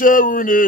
ṣe wù ní.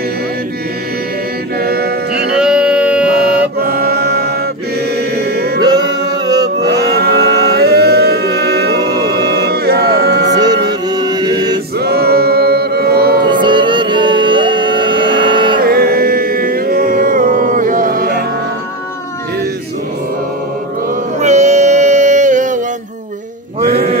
Mwoyo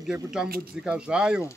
ngairege kutambudzika zvayo.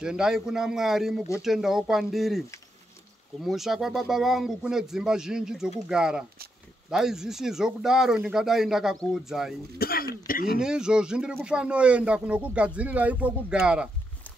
Tendai kuna mwari mugotendawo kwandiri. Kumusha kwababa vangu kune dzimba zhinji dzokugara. Dai zvisizvo kudaro ndingadai ndakakuudzai. Ini izvozvi ndiri kufanoenda kunokugadzirirai pokugara.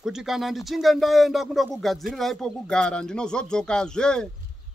Kuti kana ndichinge ndaenda kundokugadzirirai pokugara ndinozodzokazve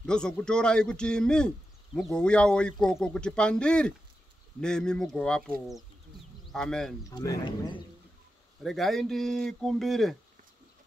ndozokutorai kuti imi mugouyawo ikoko kuti pandiri nemi mugovapowo amen, amen. Regai ndikumbire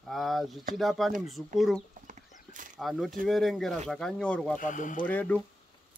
ah, zvichida pane muzukuru anotiverengera zvakanyorwa padombo redu.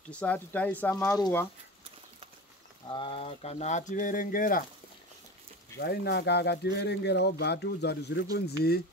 Tisati taisa maruva Ah, kana ativerengera zvainaka akativerengera obva atiudza kuti zviri kunzii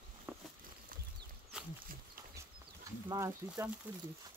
mazvita mufundisi.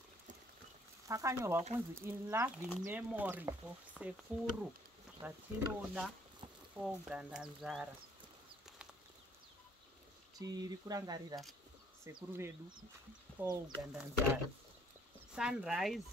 Pakanyorwa kunzi in loving memory of sekuru zvatinoda ogandanzara tiri kurangarira sekuru vedu. Paul gandanzara sunrise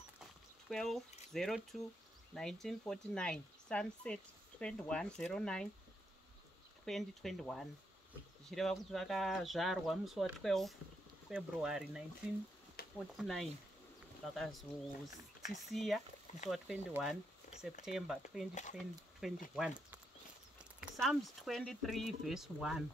1202 1949 sunset 2109 2021 zvichireva kuti vakazvarwa musi wa12 february 1949 vakazotisiya musi wa21 september 2021 psalms 23 verse 1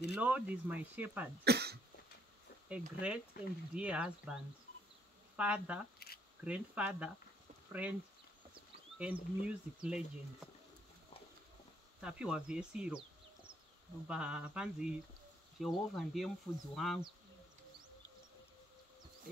the lord is my shepherd a great and dear husband father grandfather friend and music legend. Tapiwa vhesi iro pa- panzi jehovha ndiye mufudzi wangu.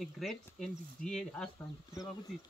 A great and dear husband kureva kuti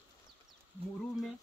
murume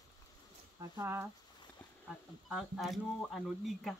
aka anodika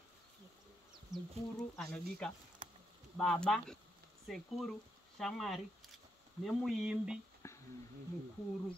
mukuru anodika baba sekuru shamwari nemuimbi mukuru.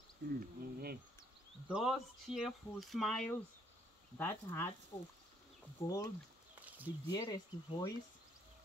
Those cheerful smiles that heart of gold the dearest voice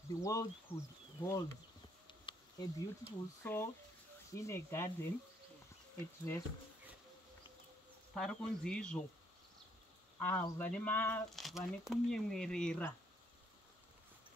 the world could hold. A beautiful soul in a garden at rest. Pari kunzi izvo avo vane kunyemwerera.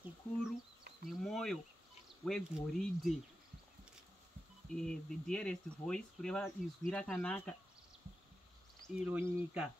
Kukuru nemwoyo wegoridhe. Eh, the dearest voice kureva izwi rakanaka. Iro nyika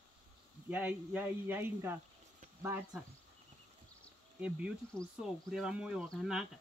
yai- yai- yaingabata. A beautiful soul kureva mwoyo wakanaka.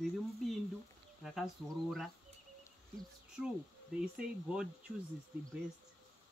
Riri mubindu rakazorora. Its true they say god chooses the best.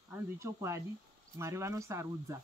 Hanzi chokwadi mwari vanosarudza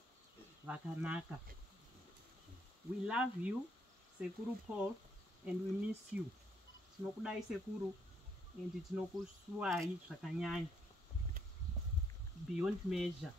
vakanaka. We love you sekuru paul and we miss you. Tinokudai sekuru and tinokusuwai zvakanyanya. Beyond measure.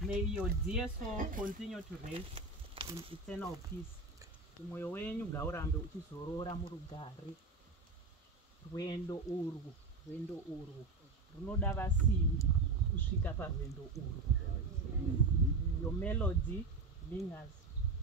May your dear soul continue to rest in eternal peace. Mwoyo wenyu ngaurambe uchizorora murugare. Rwendo urwu rwendo urwu. Runoda vasimbi kusvika parwendo urwu. Your melody lingers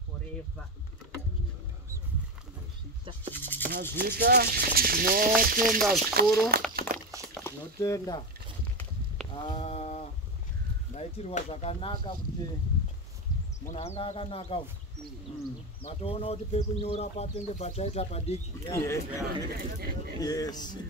forever Mazvita. mazita tinotenda zvikuru tinotenda. Ah, ndaitirwa zvakanaka kuti munhu anga akanaka uyu. matoona kuti pekunyora patenge pachaita padiki.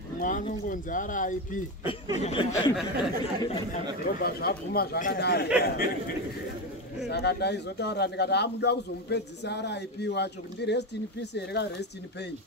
Mumwe anongonzi ari ip ndobva zvabvuma zvakadaro saka ndaizotaurira ndikati amuda kuzomupedzisa ari ip wacho kuti ndirest in peace here ka rest in pain?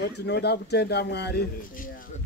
So tinoda kutenda mwari.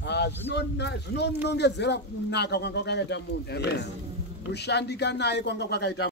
Ah, zvinonongedzera kunaka kwanga kwakaita munhu. Kushandika naye kwanga kwakaita